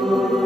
Lord.